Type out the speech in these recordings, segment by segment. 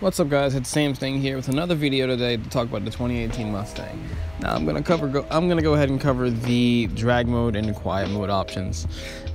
What's up guys, it's Sam Sting here with another video today to talk about the 2018 Mustang. Now I'm gonna cover go, I'm gonna go ahead and cover the drag mode and quiet mode options.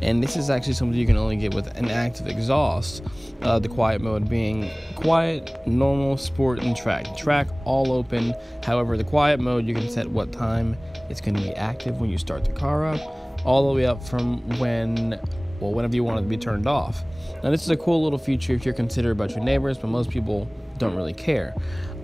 And this is actually something you can only get with an active exhaust. Uh, the quiet mode being quiet, normal, sport, and track. Track all open. However, the quiet mode you can set what time it's gonna be active when you start the car up, all the way up from when well, whenever you want it to be turned off. Now, this is a cool little feature if you're considerate about your neighbors, but most people don't really care.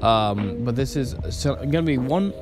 Um, but this is going to be one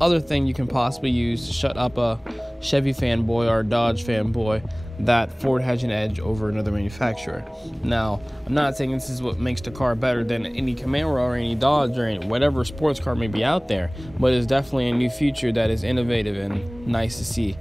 other thing you can possibly use to shut up a Chevy fanboy or Dodge fanboy that Ford has an edge over another manufacturer. Now, I'm not saying this is what makes the car better than any Camaro or any Dodge or any, whatever sports car may be out there, but it's definitely a new feature that is innovative and nice to see.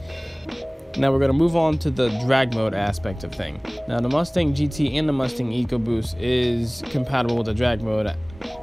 Now we're going to move on to the drag mode aspect of thing. Now the Mustang GT and the Mustang EcoBoost is compatible with the drag mode,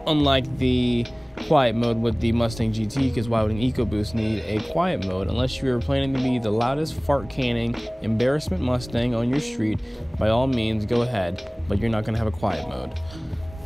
unlike the quiet mode with the Mustang GT, because why would an EcoBoost need a quiet mode unless you're planning to be the loudest fart canning embarrassment Mustang on your street, by all means go ahead, but you're not going to have a quiet mode.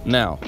Now,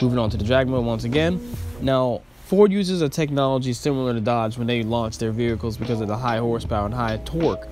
moving on to the drag mode once again. Now, Ford uses a technology similar to Dodge when they launch their vehicles because of the high horsepower and high torque.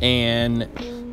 And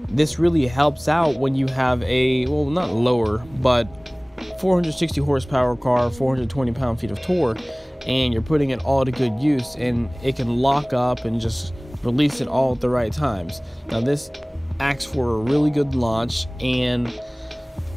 this really helps out when you have a, well, not lower, but 460 horsepower car, 420 pound feet of torque, and you're putting it all to good use, and it can lock up and just release it all at the right times. Now, this acts for a really good launch, and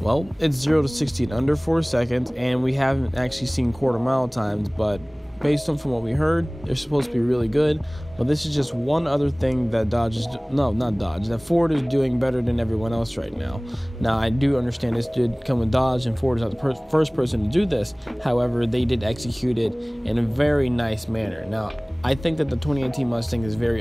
well, it's 0 to 60 in under 4 seconds, and we haven't actually seen quarter mile times, but based on from what we heard, they're supposed to be really good. But this is just one other thing that Dodge is, no, not Dodge, that Ford is doing better than everyone else right now. Now, I do understand this did come with Dodge, and Ford is not the per first person to do this. However, they did execute it in a very nice manner. Now, I think that the 2018 Mustang is very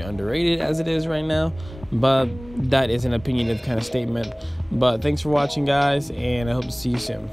underrated as it is right now, but that is an opinionative kind of statement. But thanks for watching, guys, and I hope to see you soon.